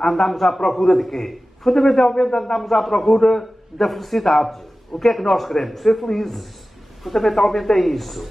Andamos à procura de quê? Fundamentalmente andamos à procura da felicidade. O que é que nós queremos? Ser felizes. Fundamentalmente é isso.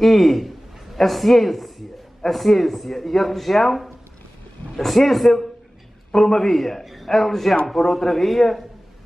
E a ciência, a ciência e a religião, a ciência por uma via, a religião por outra via,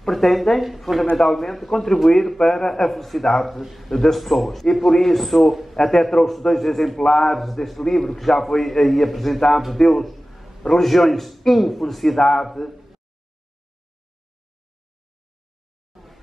pretendem, fundamentalmente, contribuir para a felicidade das pessoas. E por isso, até trouxe dois exemplares deste livro que já foi aí apresentado, Deus, Religiões, Infelicidade.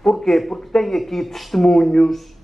Porquê? Porque tem aqui testemunhos,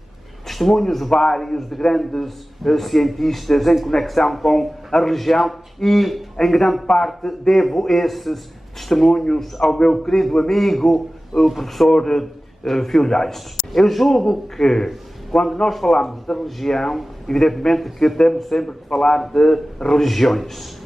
testemunhos vários de grandes uh, cientistas em conexão com a religião e, em grande parte, devo esses testemunhos ao meu querido amigo, o professor uh, Filhais. Eu julgo que, quando nós falamos de religião, evidentemente que temos sempre de falar de religiões.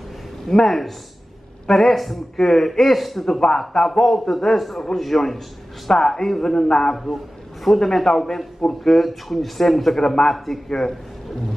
Mas parece-me que este debate à volta das religiões está envenenado fundamentalmente porque desconhecemos a gramática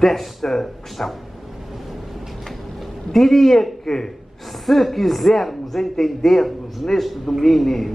desta questão. Diria que se quisermos entender-nos neste domínio,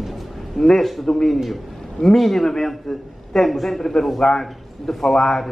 neste domínio minimamente, temos em primeiro lugar de falar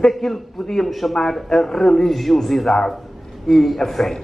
daquilo que podíamos chamar a religiosidade e a fé.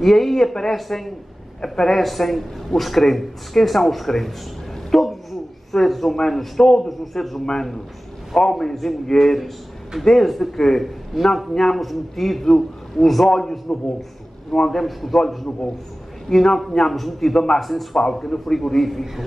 E aí aparecem, aparecem os crentes. Quem são os crentes? Todos os seres humanos, todos os seres humanos, homens e mulheres, desde que não tenhamos metido os olhos no bolso, não andemos com os olhos no bolso, e não tenhamos metido a massa encefálica no frigorífico,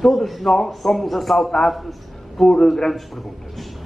todos nós somos assaltados por grandes perguntas.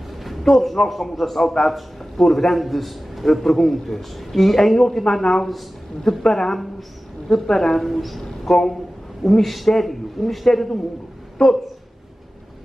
Todos nós somos assaltados por grandes perguntas. E, em última análise, deparamos, deparamos com o mistério, o mistério do mundo. Todos,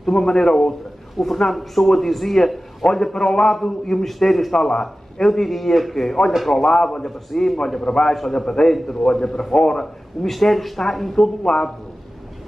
de uma maneira ou outra. O Fernando Pessoa dizia: olha para o lado e o mistério está lá. Eu diria que olha para o lado, olha para cima, olha para baixo, olha para dentro, olha para fora. O mistério está em todo lado.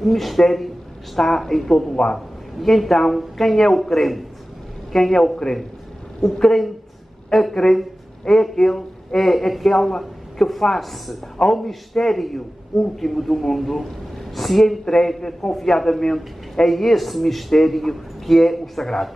O mistério está em todo lado. E então, quem é o crente? Quem é o crente? O crente, a crente, é aquele, é aquela que face ao mistério último do mundo se entrega confiadamente a esse mistério que é o sagrado.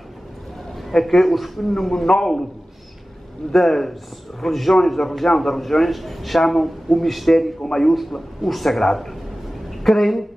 A que os fenomenólogos das religiões, da religião, das religiões, chamam o mistério com maiúscula, o sagrado. Crente,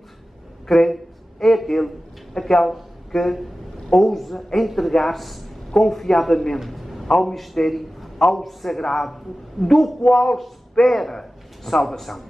crente é aquele, aquele que ousa entregar-se confiadamente ao mistério, ao sagrado, do qual espera salvação.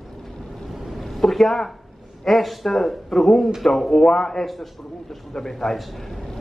Porque há esta pergunta, ou há estas perguntas fundamentais.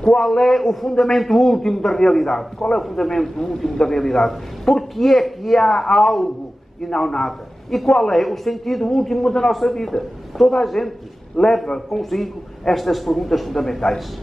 Qual é o fundamento último da realidade? Qual é o fundamento último da realidade? Porque é que há algo e não nada? E qual é o sentido último da nossa vida? Toda a gente leva consigo estas perguntas fundamentais.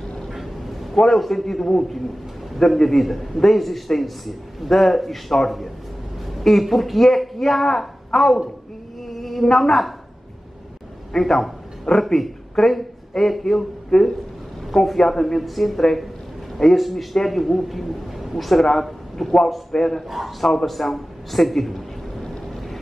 Qual é o sentido último da minha vida, da existência, da história? E porque é que há algo e não nada? Então, repito, crente é aquele que confiadamente se entrega a esse mistério último, o sagrado, do qual espera salvação, sentido último.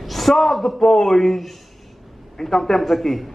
Só depois, então temos aqui,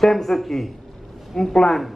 temos aqui um plano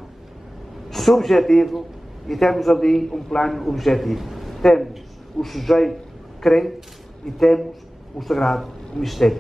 subjetivo e temos ali um plano objetivo. Temos o sujeito crente e temos o sagrado, o mistério.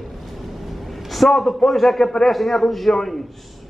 Só depois é que aparecem as religiões.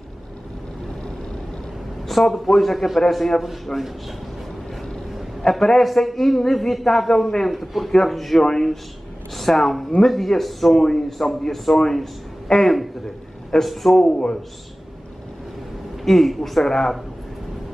Só depois é que aparecem as religiões. Aparecem inevitavelmente, porque as religiões são mediações, são mediações entre as pessoas e o sagrado,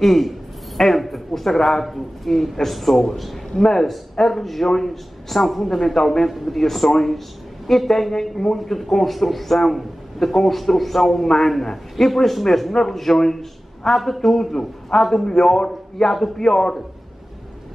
e entre o sagrado e as pessoas. Mas as religiões são fundamentalmente mediações e têm muito de construção, de construção humana. E por isso mesmo, nas religiões, há de tudo. Há do melhor e há do pior.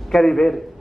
Querem ver?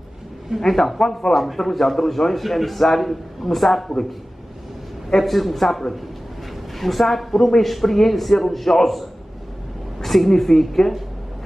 Então, quando falamos de religião, de religiões, é necessário começar por aqui. É preciso começar por aqui. Começar por uma experiência religiosa, que significa,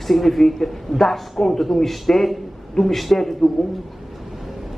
significa dar-se conta do mistério, do mistério do mundo,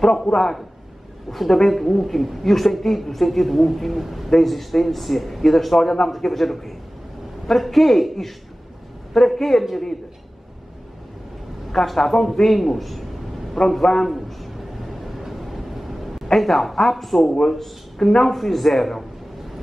procurar o fundamento último e o sentido, o sentido último da existência e da história, andamos aqui a fazer o quê? Para quê isto? Para quê a minha vida? Cá está, de onde vimos? Para onde vamos? Então, há pessoas que não fizeram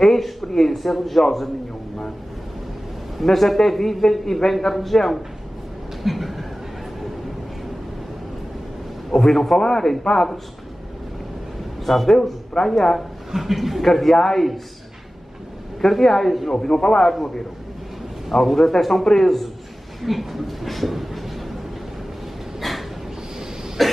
experiência religiosa nenhuma, mas até vivem e vêm da religião. Ouviram falar em padres, sabe Deus, para aí há. Cardeais, cardeais, não ouviram falar, não ouviram? Alguns até estão presos.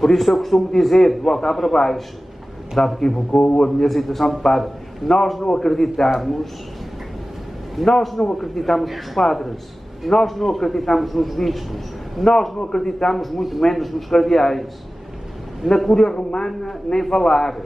Por isso eu costumo dizer, do altar para baixo, dado que invocou a minha situação de padre, nós não acreditamos, nós não acreditamos nos padres, nós não acreditamos nos bispos, nós não acreditamos muito menos nos cardeais, na cúria romana nem falar.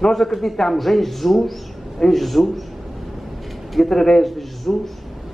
Nós acreditamos em Jesus, em Jesus, e através de Jesus,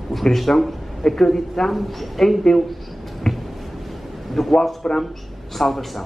os cristãos, acreditamos em Deus, do qual esperamos salvação.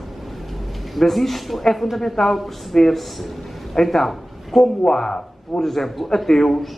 Mas isto é fundamental perceber-se. Então, como há, por exemplo, ateus,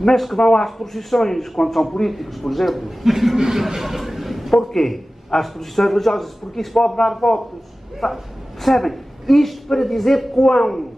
mas que vão às procissões, quando são políticos, por exemplo. Porquê? Às procissões religiosas, porque isso pode dar votos. Percebem? Isto para dizer quão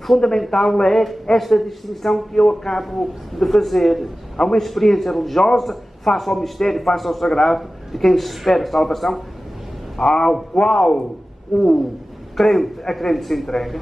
fundamental é esta distinção que eu acabo de fazer. Há uma experiência religiosa, face ao mistério, face ao sagrado, de quem se espera salvação, ao qual o crente, a crente se entrega,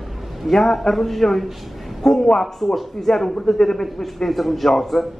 e há as religiões. Como há pessoas que fizeram verdadeiramente uma experiência religiosa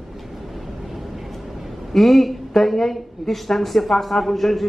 e têm distância face às religiões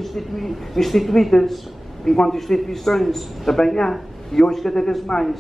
instituídas, enquanto instituições também há, e hoje cada vez mais.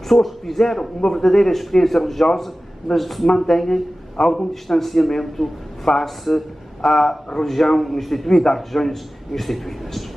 Pessoas que fizeram uma verdadeira experiência religiosa, mas mantêm algum distanciamento face à religião instituída, às religiões instituídas.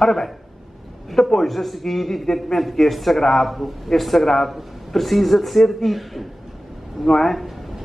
Ora bem, depois, a seguir, evidentemente que este sagrado, este sagrado precisa de ser dito, não é?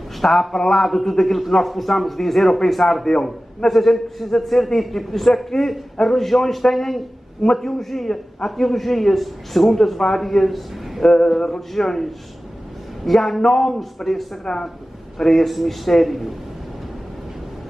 Está para lá de tudo aquilo que nós possamos dizer ou pensar dele. Mas a gente precisa de ser dito. E por isso é que as religiões têm uma teologia. Há teologias, segundo as várias uh, religiões. E há nomes para esse sagrado, para esse mistério.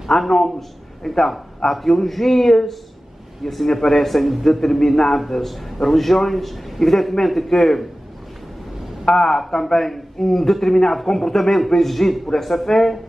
Há nomes. Então, há teologias, e assim aparecem determinadas religiões. Evidentemente que há também um determinado comportamento exigido por essa fé,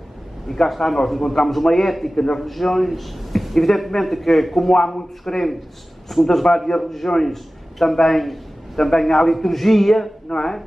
e cá está, nós encontramos uma ética nas religiões. Evidentemente que, como há muitos crentes, segundo as várias religiões, também, também há liturgia, não é?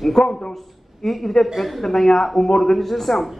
Encontram-se. E, evidentemente, também há uma organização.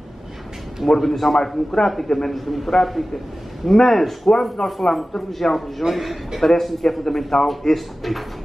Uma organização mais democrática, menos democrática. Mas, quando nós falamos de religião, religiões, parece-me que é fundamental este tríptico.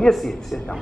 E a ciência, então?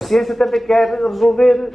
A ciência também quer resolver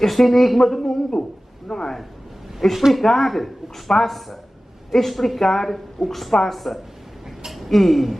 este enigma do mundo, não é? Explicar o que se passa. Explicar o que se passa. E,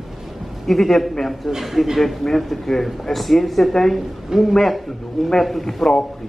evidentemente, evidentemente que a ciência tem um método, um método próprio.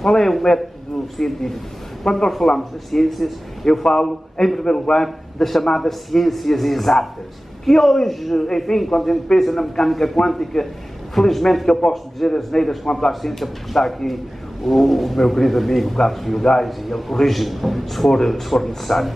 Qual é o método científico? Quando nós falamos das ciências, eu falo, em primeiro lugar, das chamadas ciências exatas, que hoje, enfim, quando a gente pensa na mecânica quântica, felizmente que eu posso dizer as neiras quanto à ciência, porque está aqui o, o meu querido amigo Carlos Vilgais e ele corrige-me se for, se for necessário.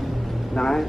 Não é?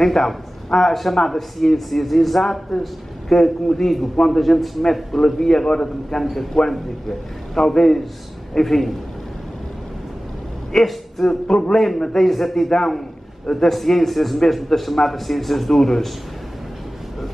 Então, há as chamadas ciências exatas, que, como digo, quando a gente se mete pela via agora da mecânica quântica, talvez, enfim, este problema da exatidão das ciências, mesmo das chamadas ciências duras,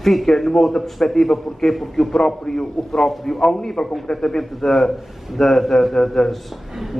fica numa outra perspectiva, porquê? Porque o próprio, o próprio ao nível concretamente da, da, da, das,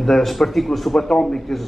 das partículas subatómicas,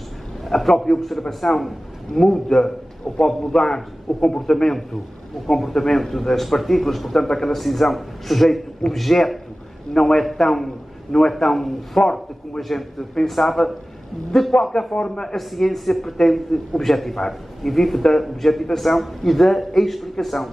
a própria observação muda ou pode mudar o comportamento, o comportamento das partículas, portanto aquela cisão sujeito-objeto não é tão não é tão forte como a gente pensava, de qualquer forma, a ciência pretende objetivar e vive da objetivação e da explicação.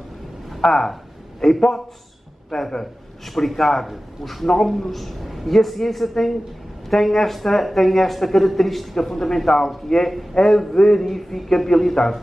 Há a hipótese para explicar os fenómenos e a ciência tem, tem, esta, tem esta característica fundamental que é a verificabilidade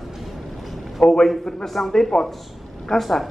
ou a informação da hipótese. Cá está.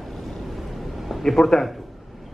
E, portanto,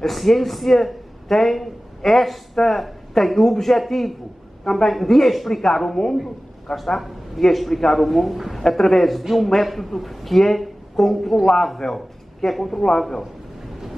a ciência tem esta, tem o objetivo também de explicar o mundo, cá está, de explicar o mundo através de um método que é controlável, que é controlável.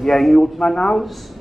E em última análise,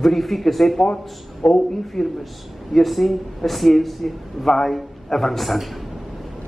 verifica-se a hipótese ou infirma-se. E assim a ciência vai avançando.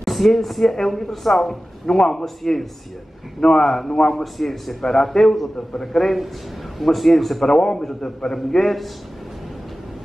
A ciência é universal. Não há uma ciência, não há, não há uma ciência para ateus, outra para crentes, uma ciência para homens, outra para mulheres,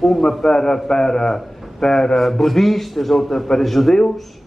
uma para, para, para budistas, outra para judeus.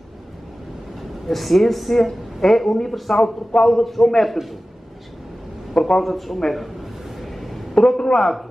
A ciência é universal por causa do seu método. Por causa do seu método. Por outro lado,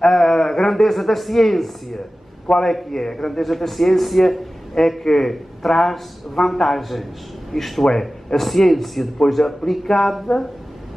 a grandeza da ciência, qual é que é? A grandeza da ciência é que traz vantagens. Isto é, a ciência depois aplicada,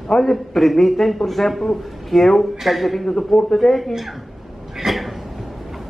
olha, permitem, por exemplo, que eu tenha vindo do Porto até aqui.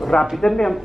Rapidamente.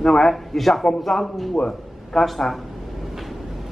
Não é? E já fomos à Lua. Cá está.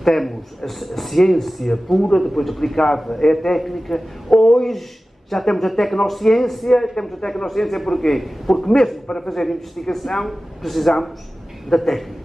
Temos a, ciência pura, depois aplicada é a técnica. Hoje já temos a tecnociência. Temos a tecnociência porquê? Porque mesmo para fazer investigação precisamos da técnica.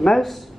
Mas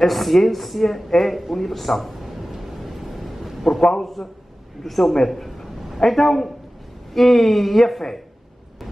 a ciência é universal por causa do seu método. Então, e, e a fé?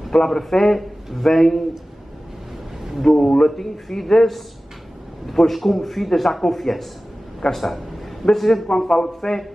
A palavra fé vem do latim fides, depois como fides à confiança. Cá está. Mas a gente quando fala de fé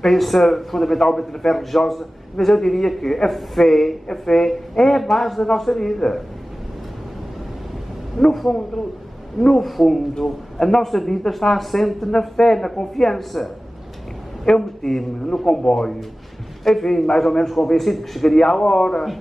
pensa fundamentalmente na fé religiosa, mas eu diria que a fé, a fé é a base da nossa vida. No fundo, no fundo, a nossa vida está assente na fé, na confiança. Eu meti-me no comboio, enfim, mais ou menos convencido que chegaria à hora,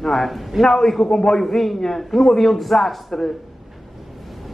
não é? Não, e que o comboio vinha, que não havia um desastre.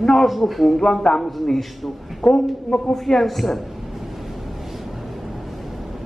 Nós, no fundo, andamos nisto com uma confiança.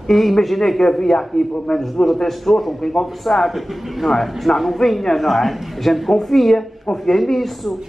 E imaginei que havia aqui pelo menos duas ou três pessoas com quem conversar, não é? Senão não vinha, não é? A gente confia, confiei nisso,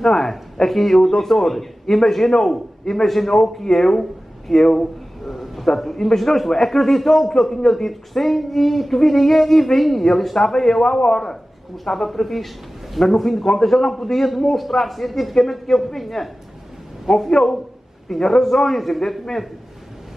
não é? Aqui o doutor imaginou, imaginou que eu, que eu, portanto, imaginou isto, acreditou que eu tinha dito que sim e que viria e vim, e ali estava eu à hora, como estava previsto. Mas no fim de contas ele não podia demonstrar cientificamente que eu vinha. Confiou, tinha razões, evidentemente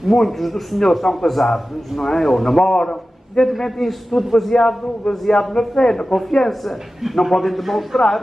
muitos dos senhores são casados, não é? Ou namoram. Evidentemente, isso tudo baseado, baseado na fé, na confiança. Não podem demonstrar.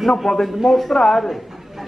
Não podem demonstrar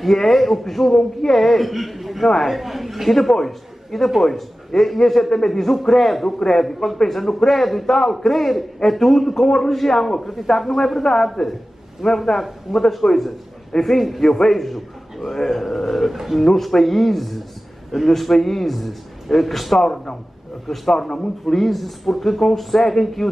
que é o que julgam que é. Não é? E depois, e depois, e, a gente também diz o credo, o credo. E quando pensa no credo e tal, crer é tudo com a religião. Acreditar não é verdade. Não é verdade. Uma das coisas, enfim, que eu vejo eh, nos países, nos países eh, que se tornam que se tornam muito felizes porque conseguem que o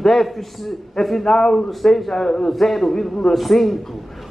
déficit afinal seja 0,5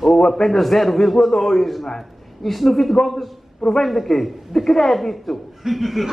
ou apenas 0,2, não é? Isso no fim de contas provém de quê? De crédito.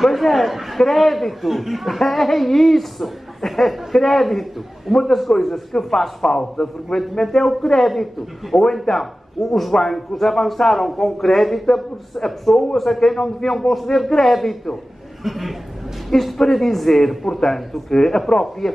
Pois é, crédito. É isso. É crédito. Uma das coisas que faz falta frequentemente é o crédito. Ou então, os bancos avançaram com crédito a pessoas a quem não deviam conceder crédito. Isto para dizer, portanto, que a própria.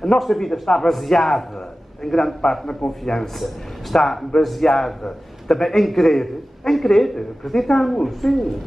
A nossa vida está baseada, em grande parte, na confiança, está baseada também em crer. Em crer, acreditamos, sim.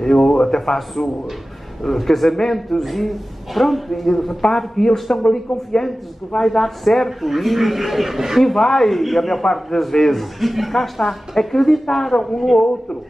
Eu até faço uh, casamentos e pronto, e reparo que eles estão ali confiantes que vai dar certo e, e vai, a maior parte das vezes. Cá está, acreditaram um no outro.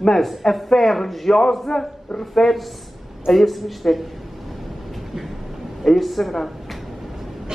Mas a fé religiosa refere-se a esse mistério, a esse sagrado.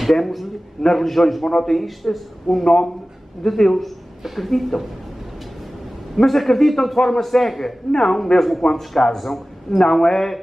Demos-lhe, nas religiões monoteístas, o nome de Deus. Acreditam. Mas acreditam de forma cega? Não, mesmo quando se casam, não é.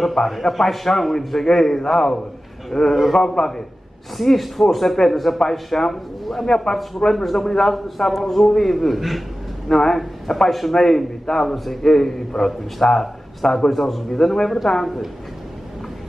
Reparem, a paixão entre gay e tal. Uh, vamos lá ver. Se isto fosse apenas a paixão, a maior parte dos problemas da humanidade estavam resolvidos não é? Apaixonei-me e tal, não sei o quê, e pronto, está, está a coisa resolvida. Não é verdade.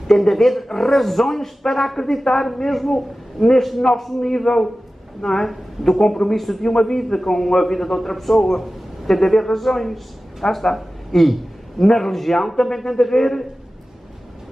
Tem de haver razões para acreditar mesmo neste nosso nível, não é? Do compromisso de uma vida com a vida de outra pessoa. Tem de haver razões. Está. E na religião também tem de haver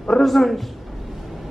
razões.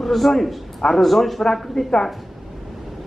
Razões. Há razões para acreditar.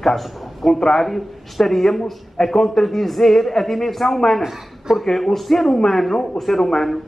Caso contrário, estaríamos a contradizer a dimensão humana. Porque o ser humano, o ser humano,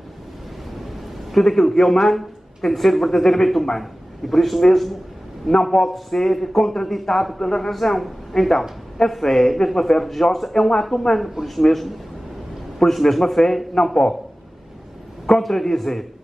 tudo aquilo que é humano, tem de ser verdadeiramente humano. E por isso mesmo não pode ser contraditado pela razão. Então, a fé, mesmo a fé religiosa, é um ato humano, por isso mesmo, por isso mesmo a fé não pode contradizer,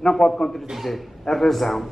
não pode contradizer a razão,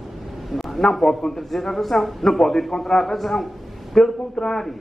não pode contradizer a razão, não pode ir contra a razão. Pelo contrário,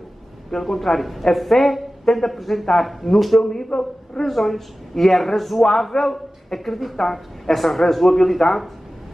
pelo contrário, a fé tem de apresentar no seu nível razões e é razoável acreditar. Essa razoabilidade,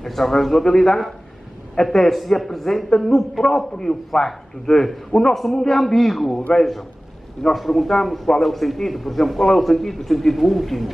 essa razoabilidade até se apresenta no próprio facto de o nosso mundo é ambíguo, vejam. E nós perguntamos qual é o sentido, por exemplo, qual é o sentido, o sentido último.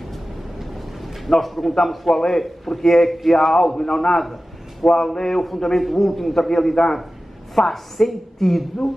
Nós perguntamos qual é, porque é que há algo e não nada. Qual é o fundamento último da realidade? Faz sentido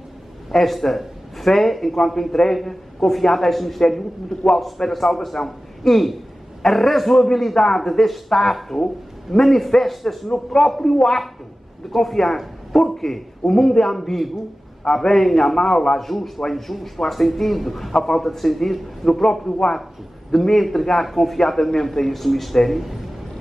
esta fé enquanto entrega confiada a este mistério último do qual se espera a salvação. E a razoabilidade deste ato manifesta-se no próprio ato de confiar. Porquê? O mundo é ambíguo, há bem, há mal, há justo, há injusto, há sentido, há falta de sentido. No próprio ato de me entregar confiadamente a esse mistério,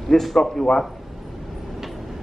nesse próprio ato,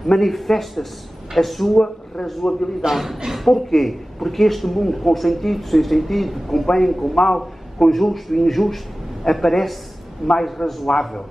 manifesta-se a sua razoabilidade. Porquê? Porque este mundo, com sentido, sem sentido, com bem, com mal, com justo e injusto, aparece mais razoável.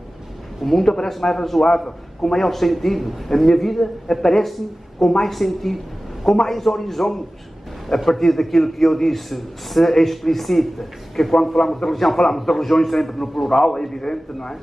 O mundo aparece mais razoável com maior sentido. A minha vida aparece com mais sentido, com mais horizontes. A partir daquilo que eu disse, se explicita que quando falamos de religião, falamos de religiões sempre no plural, é evidente, não é?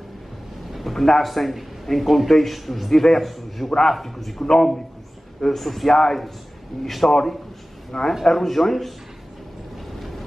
Porque nascem em contextos diversos, geográficos, económicos, eh, sociais e históricos, não é? As religiões,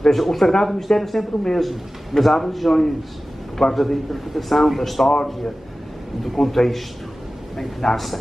veja, o sagrado mistério é sempre o mesmo, mas há religiões, por causa da interpretação, da história, do contexto em que nascem.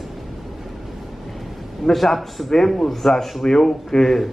Mas já percebemos, acho eu, que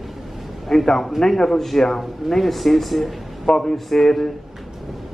então nem a religião nem a ciência podem ser,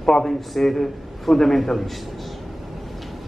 podem ser fundamentalistas.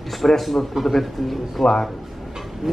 Isso parece-me absolutamente claro.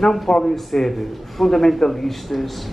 Não podem ser fundamentalistas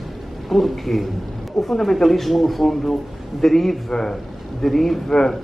porque o fundamentalismo, no fundo, deriva, deriva,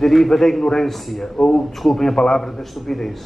deriva da ignorância, ou, desculpem a palavra, da estupidez.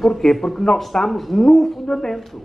Porquê? Porque nós estamos no fundamento.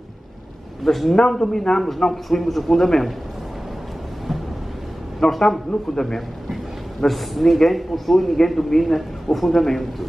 Mas não dominamos, não possuímos o fundamento. Nós estamos no fundamento. Mas ninguém possui, ninguém domina o fundamento.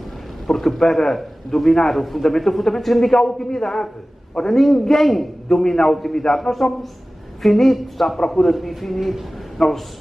Porque para dominar o fundamento, o fundamento significa a ultimidade. Ora, ninguém domina a ultimidade. Nós somos finitos, à procura do infinito. Nós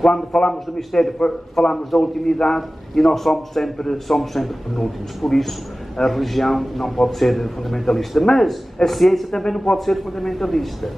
quando falamos do mistério, falamos da ultimidade e nós somos sempre, somos sempre penúltimos. Por isso, a religião não pode ser fundamentalista. Mas a ciência também não pode ser fundamentalista.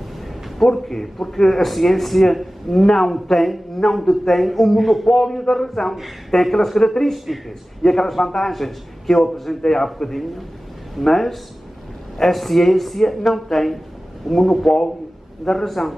Porquê? Porque a ciência não tem, não detém o monopólio da razão. Tem aquelas características e aquelas vantagens que eu apresentei há bocadinho, mas a ciência não tem o monopólio da razão.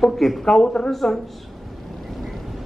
Porquê? Porque há outras razões.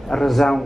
A razão,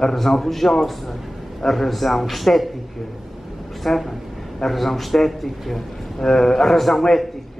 a razão religiosa, a razão estética, percebem? A razão estética, eh, a razão ética.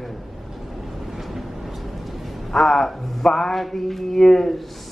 Há várias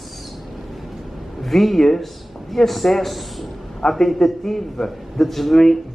vias de acesso à tentativa de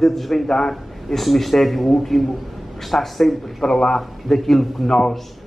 desvendar esse mistério último que está sempre para lá daquilo que nós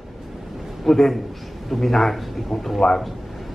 podemos dominar e controlar.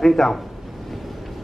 Então,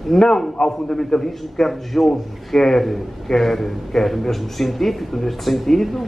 não ao fundamentalismo, quer religioso, quer, quer, quer mesmo científico, neste sentido,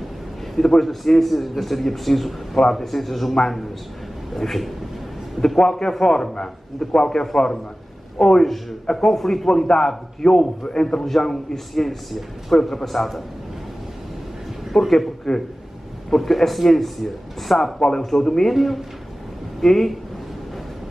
e depois das ciências, ainda seria preciso falar das ciências humanas, enfim. De qualquer forma, de qualquer forma, hoje a conflitualidade que houve entre religião e ciência foi ultrapassada. Porquê? Porque, porque a ciência sabe qual é o seu domínio e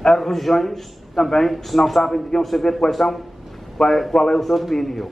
as religiões também, se não sabem, deviam saber quais são, qual é, qual é o seu domínio.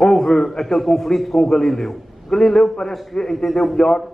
Houve aquele conflito com o Galileu. O Galileu parece que entendeu melhor,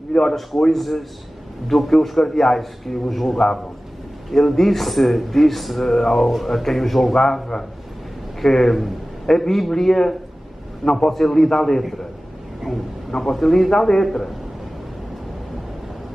melhor as coisas do que os cardeais que o julgavam. Ele disse, disse ao, a quem o julgava que a Bíblia Não pode ser lida à letra. Não pode ser lida à letra.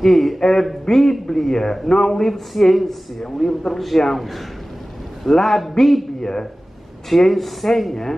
E a Bíblia não é um livro de ciência, é um livro de religião. Lá a Bíblia te ensina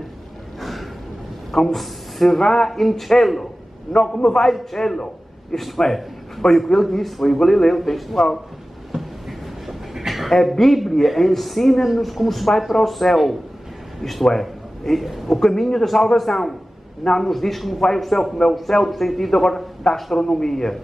como se vai em cello, não como vai em cello. Isto é, foi o que ele disse, foi o Galileu textual. A Bíblia ensina-nos como se vai para o céu. Isto é, o caminho da salvação. Não nos diz como vai o céu, como é o céu no sentido agora da astronomia.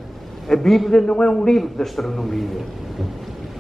A Bíblia não é um livro de astronomia.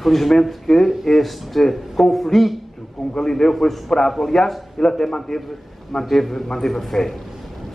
Felizmente que este conflito com Galileu foi superado. Aliás, ele até manteve, manteve, manteve a fé.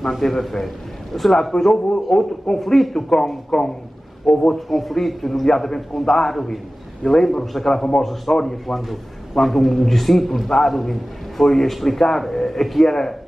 Manteve a fé. Sei lá, depois houve outro conflito com, com houve outro conflito, nomeadamente com Darwin. E lembram-se daquela famosa história quando, quando um discípulo de Darwin foi explicar, eh, aqui era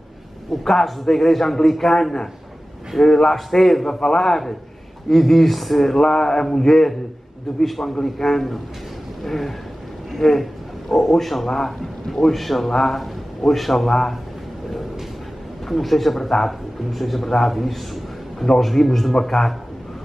o caso da igreja anglicana, eh, lá esteve a falar e disse lá a mulher do bispo anglicano, é, oxalá, oxalá, oxalá, que não seja verdade, que não seja verdade isso que nós vimos do macaco,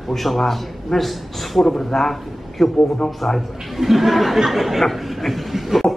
oxalá, mas se for verdade, que o povo não saiba.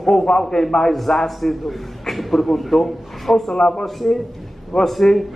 Houve alguém mais ácido que perguntou, ouça lá, você, você,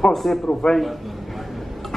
você provém,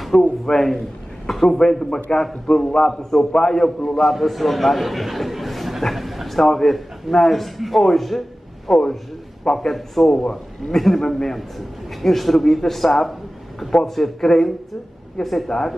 provém provém do macaco pelo lado do seu pai ou pelo lado da sua mãe. Estão a ver? Mas hoje, hoje, qualquer pessoa minimamente instruída sabe que pode ser crente e aceitar,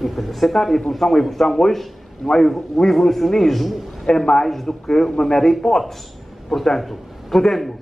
e aceitar a evolução. A evolução hoje, não é, o evolucionismo é mais do que uma mera hipótese. Portanto, podemos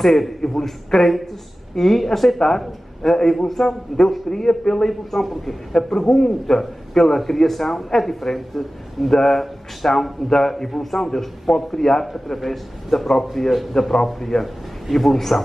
ser crentes e aceitar a evolução. Deus cria pela evolução, porque a pergunta pela criação é diferente da questão da evolução. Deus pode criar através da própria, da própria evolução.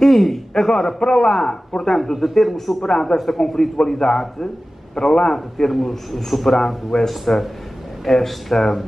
E agora, para lá, portanto, de termos superado esta conflitualidade, para lá de termos superado esta, esta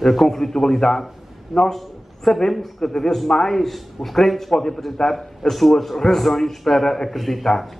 eh, conflitualidade, nós sabemos que cada vez mais os crentes podem apresentar as suas razões para acreditar.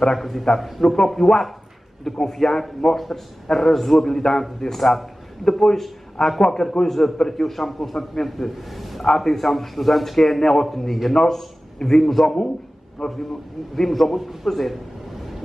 Para acreditar. No próprio ato de confiar, mostra-se a razoabilidade desse ato. Depois, há qualquer coisa para que eu chamo constantemente a atenção dos estudantes, que é a neotenia. Nós vimos ao mundo, nós vimos, vimos ao mundo por fazer.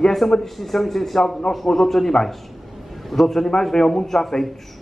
E essa é uma distinção essencial de nós com os outros animais. Os outros animais vêm ao mundo já feitos.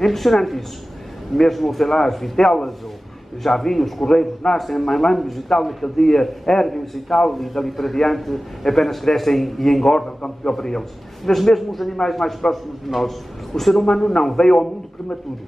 É impressionante isso mesmo, sei lá, as vitelas, ou já vi, os correios nascem mailambos e tal, naquele dia erguem-se e tal, e dali para diante apenas crescem e engordam, tanto pior para eles. Mas mesmo os animais mais próximos de nós, o ser humano não, veio ao mundo prematuro.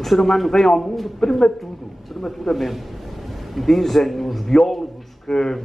O ser humano veio ao mundo prematuro, prematuramente. Dizem os biólogos que,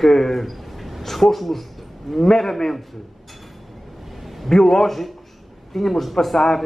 que se fôssemos meramente biológicos, tínhamos de passar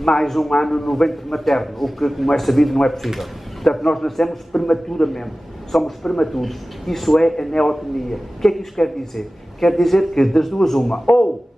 mais um ano no ventre materno, o que, como é sabido, não é possível. Portanto, nós nascemos prematuramente, somos prematuros. Isso é a neotonia. O que é que isto quer dizer? Quer dizer que, das duas, uma, ou,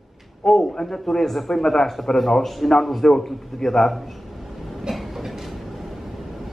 ou a natureza foi madrasta para nós e não nos deu aquilo que devia dar-nos,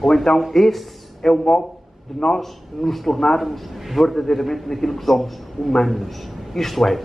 ou então esse é o modo de nós nos tornarmos verdadeiramente naquilo que somos, humanos. Isto é,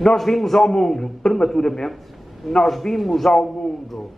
nós vimos ao mundo prematuramente nós vimos ao mundo,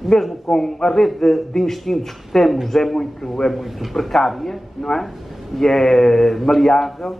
mesmo com a rede de, de, instintos que temos é muito, é muito precária, não é? E é maleável.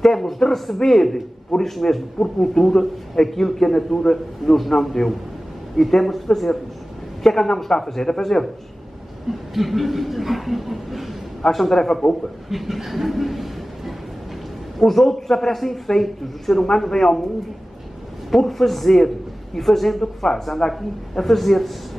Temos de receber, por isso mesmo, por cultura, aquilo que a natura nos não deu. E temos de fazer-nos. O que é que andamos cá a fazer? A fazer-nos. Acham tarefa pouca? Os outros aparecem feitos. O ser humano vem ao mundo por fazer e fazendo o que faz. Anda aqui a fazer-se,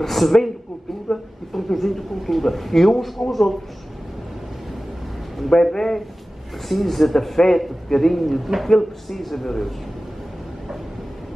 recebendo cultura e produzindo cultura. E uns com os outros. Um bebê precisa de afeto, de carinho, do que ele precisa, meu Deus.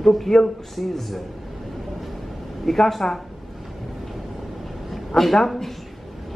Do que ele precisa. E cá está. Andamos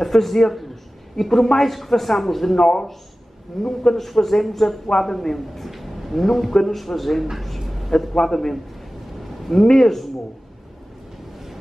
a fazer-nos. E por mais que façamos de nós, nunca nos fazemos adequadamente. Nunca nos fazemos adequadamente mesmo,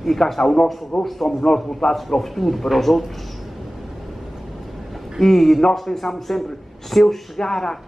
e cá está, o nosso rosto, somos nós voltados para o futuro, para os outros, E nós pensamos sempre, se eu chegar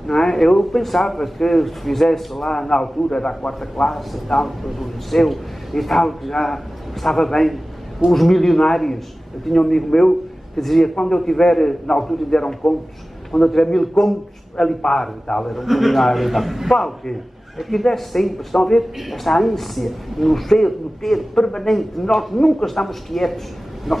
não é? Eu pensava que se fizesse lá na altura da quarta classe tal, depois o liceu e tal, que já estava bem. Os milionários, eu tinha um amigo meu que dizia, quando eu tiver, na altura ainda eram contos, quando eu tiver mil contos a limpar e tal, era um milionário e tal. Pá, o quê? Aquilo é sempre, estão a ver? Esta ânsia no ser, no ter permanente. Nós nunca estamos quietos. Nós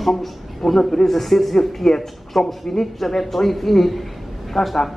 somos, por natureza, seres quietos, porque somos finitos, abertos ao infinito. Cá está.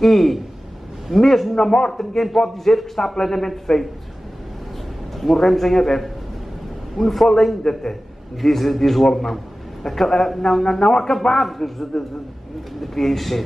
E, mesmo na morte, ninguém pode dizer que está plenamente feito. Morremos em aberto. Ainda até, diz, diz o alemão. Não, não, não acabados de, de, de, de preencher.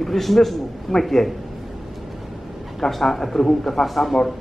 E por isso mesmo, como é que é? cá está a pergunta face à morte.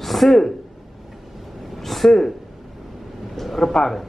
Se, se, repara,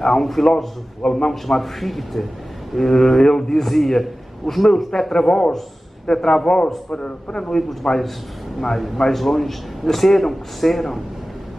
há um filósofo alemão chamado Fichte, eh, ele dizia, os meus tetravós, tetravós, para, para não irmos mais, mais, mais longe, nasceram, cresceram,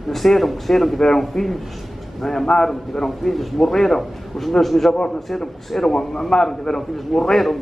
nasceram, cresceram, tiveram filhos, é? amaram, tiveram filhos, morreram. Os meus bisavós nasceram, cresceram, amaram, tiveram filhos, morreram.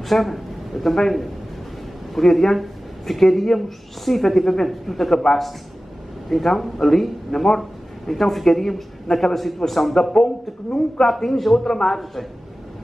Percebe? Eu também por aí adiante, ficaríamos, se efetivamente tudo acabasse, então, ali, na morte, então ficaríamos naquela situação da ponte que nunca atinge a outra margem.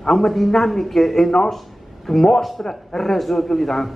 Há uma dinâmica em nós que mostra a razoabilidade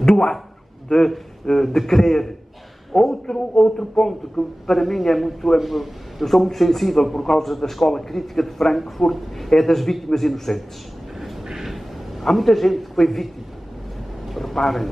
do ato de, eh, de crer. Outro, outro ponto que para mim é muito, é, eu sou muito sensível por causa da escola crítica de Frankfurt, é das vítimas inocentes. Há muita gente que foi vítima reparem,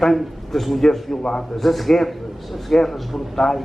tantas mulheres violadas, as guerras, as guerras brutais,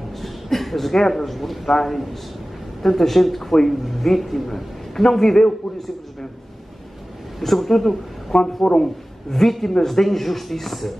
as guerras brutais, tanta gente que foi vítima, que não viveu pura e simplesmente. E sobretudo quando foram vítimas da injustiça,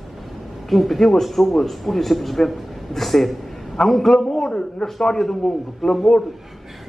que impediu as pessoas pura e simplesmente de ser. Há um clamor na história do mundo, clamor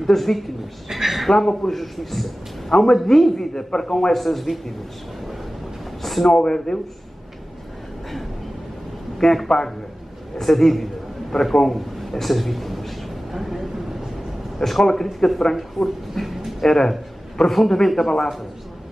das vítimas, clama por justiça. Há uma dívida para com essas vítimas. Se não houver Deus, quem é que paga essa dívida para com essas vítimas? A escola crítica de Frankfurt era profundamente abalada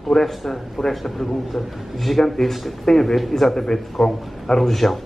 por esta, por esta pergunta gigantesca que tem a ver exatamente com a religião.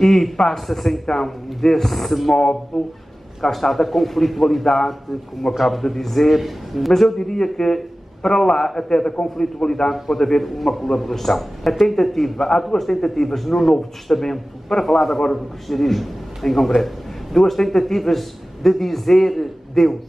E passa-se então desse modo, cá está, da conflitualidade, como acabo de dizer, mas eu diria que para lá até da conflitualidade pode haver uma colaboração. A tentativa, há duas tentativas no Novo Testamento, para falar agora do cristianismo em concreto, duas tentativas de dizer Deus.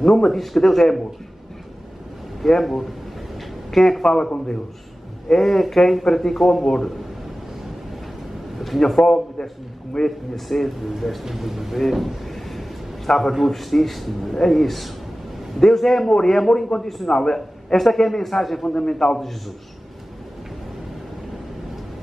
Numa diz que Deus é amor. Que é amor. Quem é que fala com Deus? É quem pratica o amor. Eu tinha fome, deste-me de comer, tinha sede, deste-me de beber, estava nu, vestiste-me. É isso. Deus é amor e é amor incondicional. Esta é a mensagem fundamental de Jesus.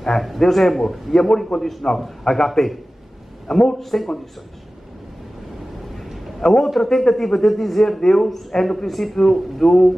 É, Deus é amor e amor incondicional. HP. Amor sem condições. A outra tentativa de dizer Deus é no princípio do,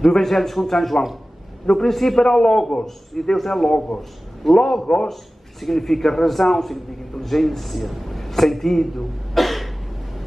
do Evangelho segundo São João. No princípio era Logos e Deus é Logos. Logos significa razão, significa inteligência, sentido.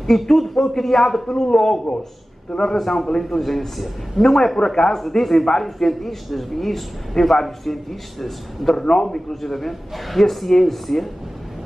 E tudo foi criado pelo Logos pela razão, pela inteligência. Não é por acaso, dizem vários cientistas, vi isso em vários cientistas, de renome inclusivamente, que a ciência,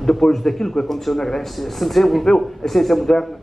depois daquilo que aconteceu na Grécia, se desenvolveu a ciência moderna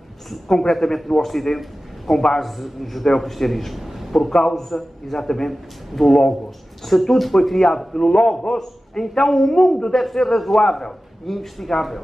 concretamente no Ocidente, com base no judeu-cristianismo, por causa exatamente do Logos. Se tudo foi criado pelo Logos, então o mundo deve ser razoável e investigável.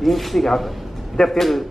E investigável. Deve ter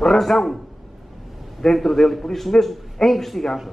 razão dentro dele, por isso mesmo é investigável.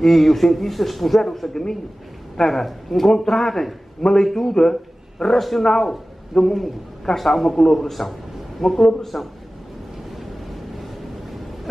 E os cientistas puseram-se a caminho para encontrarem uma leitura racional do mundo. Cá está uma colaboração. Uma colaboração.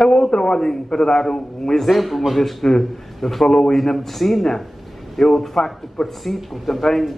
A outra, olhem, para dar um exemplo, uma vez que falou aí na medicina, eu de facto participo também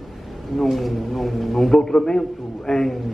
num, num, num doutoramento em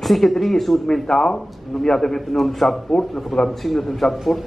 Psiquiatria e Saúde Mental, nomeadamente na Universidade de Porto, na Faculdade de Medicina da Universidade de Porto,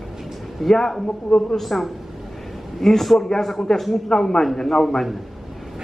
e há uma colaboração. Isso, aliás, acontece muito na Alemanha. Na Alemanha.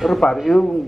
Repare, eu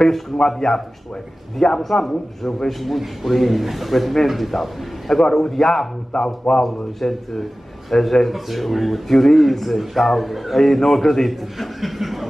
penso que não há diabo, isto é. Diabos há muitos, eu vejo muitos por aí, frequentemente e tal. Agora, o diabo, tal qual a gente, a gente o teoriza e tal, aí não acredito.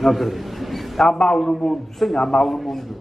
Não acredito. Há mal no mundo, sim, há mal no mundo,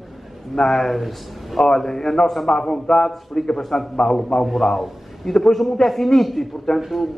mas, olhem, a nossa má vontade explica bastante mal o mal moral. E depois o mundo é finito e, portanto,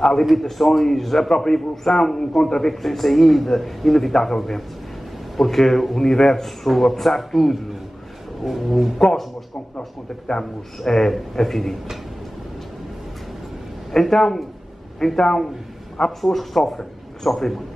há limitações, a própria evolução encontra becos sem saída, inevitavelmente porque o universo, apesar de tudo, o, cosmos com que nós contactamos é, é finito. Então, então, há pessoas que sofrem, que sofrem muito.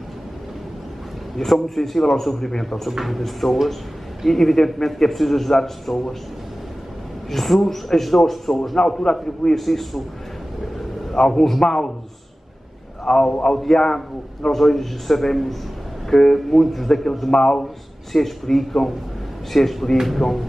E eu sou muito sensível ao sofrimento, ao sofrimento das pessoas, e evidentemente que é preciso ajudar as pessoas. Jesus ajudou as pessoas, na altura atribuía-se isso a alguns males ao, ao diabo, nós hoje sabemos que muitos daqueles males se explicam, se explicam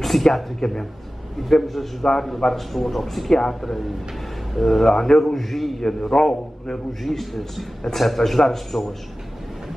psiquiatricamente. E devemos ajudar e levar as pessoas ao psiquiatra, e, uh, à neurologia, neurólogos, neurologistas, etc. Ajudar as pessoas.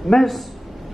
Mas,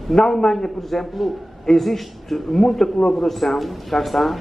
na Alemanha, por exemplo, existe muita colaboração, já está,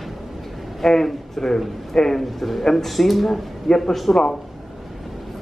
entre, entre a medicina e a pastoral.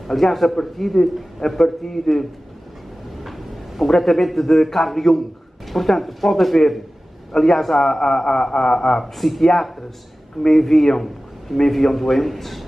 Aliás, a partir, a partir concretamente de Carl Jung. Portanto, pode haver, aliás, há, há, há, há psiquiatras que me enviam, que me enviam doentes,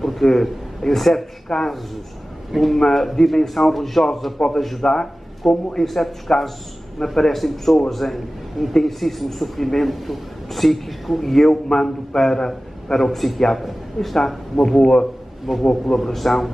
porque em certos casos uma dimensão religiosa pode ajudar, como em certos casos me aparecem pessoas em intensíssimo sofrimento psíquico e eu mando para, para o psiquiatra. E está uma boa, uma boa colaboração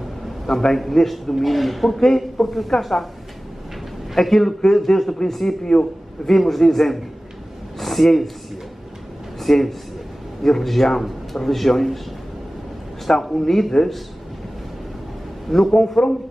também neste domínio. Porquê? Porque cá está aquilo que desde o princípio vimos dizendo: ciência, ciência e religião, religiões estão unidas no confronto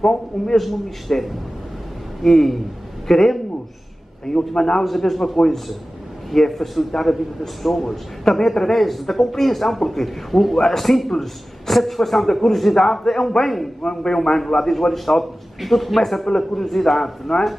com o mesmo mistério. E queremos, em última análise, a mesma coisa, que é facilitar a vida das pessoas, também através da compreensão, porque a simples satisfação da curiosidade é um bem, é um bem humano, lá diz o Aristóteles. Tudo começa pela curiosidade, não é?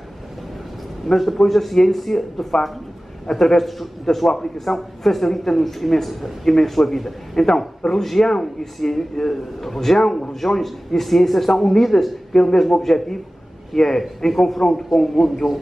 Mas depois a ciência, de facto, através da sua aplicação, facilita-nos imenso, imenso a vida. Então, religião e ciência, eh, religião, religiões e ciência estão unidas pelo mesmo objetivo, que é, em confronto com o mundo,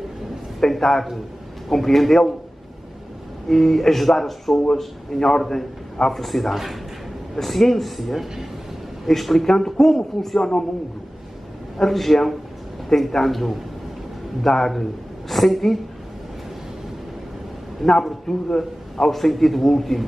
tentar compreendê-lo e ajudar as pessoas em ordem à felicidade a ciência explicando como funciona o mundo, a religião tentando dar sentido na abertura ao sentido último,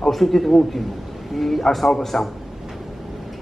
ao sentido último e à salvação.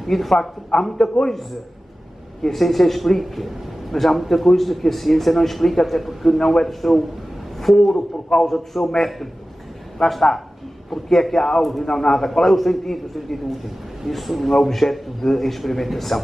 E de facto há muita coisa que a ciência explica, mas há muita coisa que a ciência não explica, até porque não é do seu foro por causa do seu método. Lá está porque é que há algo e não nada, qual é o sentido, o sentido último. Isso não é objeto de experimentação.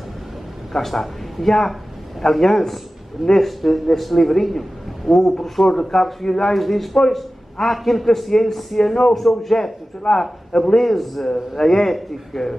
Cá está. E há, aliás, neste, neste livrinho, o professor Carlos Filhais diz, pois, há aquilo que a ciência não é objeto, sei lá, a beleza, a ética,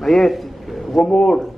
a ética, o amor.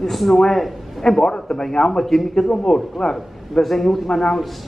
Isso não é, embora também há uma química do amor, claro, mas em última análise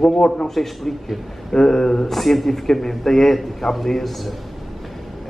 o amor não se explica uh, cientificamente, a ética, a beleza,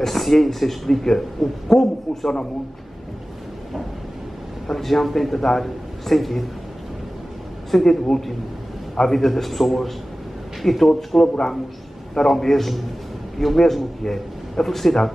a ciência explica o como funciona o mundo. A religião tenta dar sentido, sentido último à vida das pessoas e todos colaboramos para o mesmo e o mesmo que é a felicidade.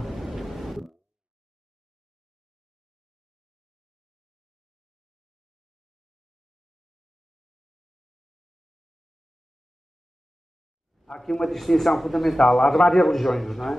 Há aqui uma distinção fundamental. Há várias religiões, não é?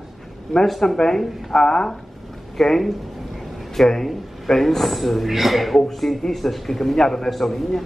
Mas também há quem, quem pense, houve cientistas que caminharam nessa linha,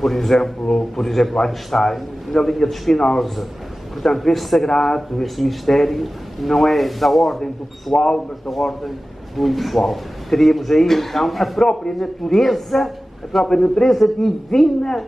por exemplo, por exemplo Einstein, na linha de Spinoza. Portanto, esse sagrado, esse mistério, não é da ordem do pessoal, mas da ordem do impessoal. Teríamos aí, então, a própria natureza, a própria natureza divina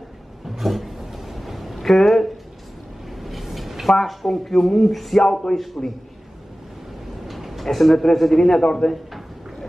que faz com que o mundo se auto-explique. Essa natureza divina é de ordem,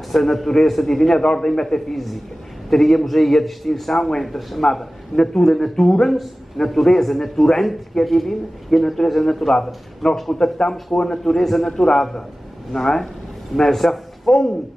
essa natureza divina é de ordem metafísica. teríamos aí a distinção entre a chamada natura naturans, natureza naturante, que é divina, e a natureza naturada. Nós contactamos com a natureza naturada, não é? Mas a fonte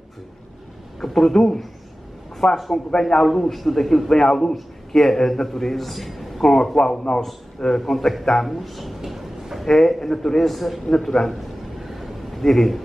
que produz, que faz com que venha à luz tudo aquilo que vem à luz, que é a natureza com a qual nós uh, contactamos, é a natureza naturante, divina.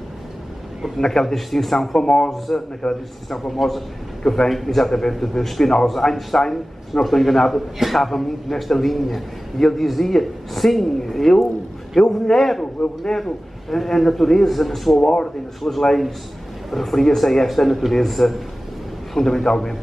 Porque naquela distinção famosa, naquela distinção famosa que vem exatamente de Spinoza, Einstein, se não estou enganado, estava muito nesta linha. E ele dizia, sim, eu, eu venero, eu venero a, a natureza na sua ordem, nas suas leis. Referia-se a esta natureza fundamentalmente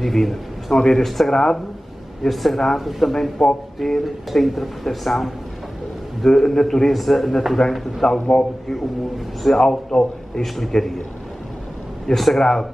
divina. Estão a ver este sagrado, este sagrado também pode ter esta interpretação de natureza naturante, de tal modo que o mundo se auto-explicaria. Este sagrado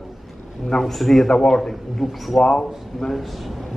não seria da ordem do pessoal, mas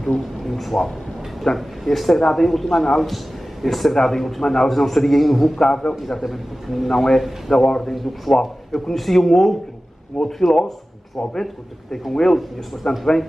do impessoal. Portanto, este sagrado, em última análise, este sagrado, em última análise, não seria invocável, exatamente porque não é da ordem do pessoal. Eu conhecia um outro, um outro filósofo, pessoalmente, contactei com ele, conheço bastante bem,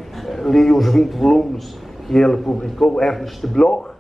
li os 20 volumes que ele publicou, Ernst Bloch,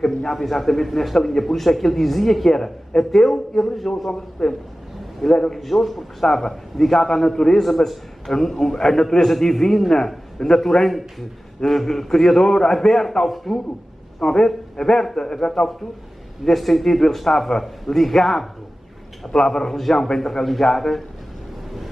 caminhava exatamente nesta linha. Por isso é que ele dizia que era ateu e religioso ao mesmo tempo. Ele era religioso porque estava ligado à natureza, mas a, natureza divina, naturante, eh, criadora, aberta ao futuro. Estão a ver? Aberta, aberta ao futuro. Nesse sentido, ele estava ligado, a palavra religião vem de religar,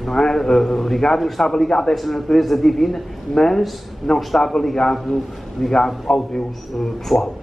não é? Uh, ligado, ele estava ligado a essa natureza divina, mas não estava ligado, ligado ao Deus uh, pessoal.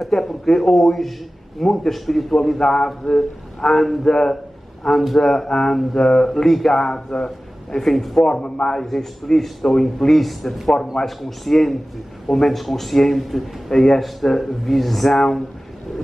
Até porque hoje muita espiritualidade anda, anda, anda ligada, enfim, de forma mais explícita ou implícita, de forma mais consciente ou menos consciente, a esta visão,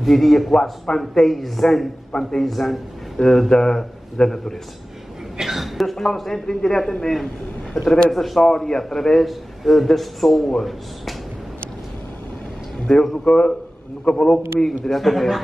diria quase panteizante, panteizante uh, da, da natureza. Deus fala sempre indiretamente, através da história, através uh, das pessoas. Deus nunca, nunca falou comigo diretamente.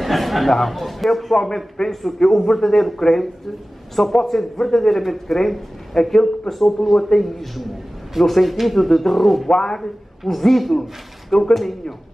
Não. Eu pessoalmente penso que o verdadeiro crente só pode ser verdadeiramente crente aquele que passou pelo ateísmo, no sentido de derrubar os ídolos pelo caminho.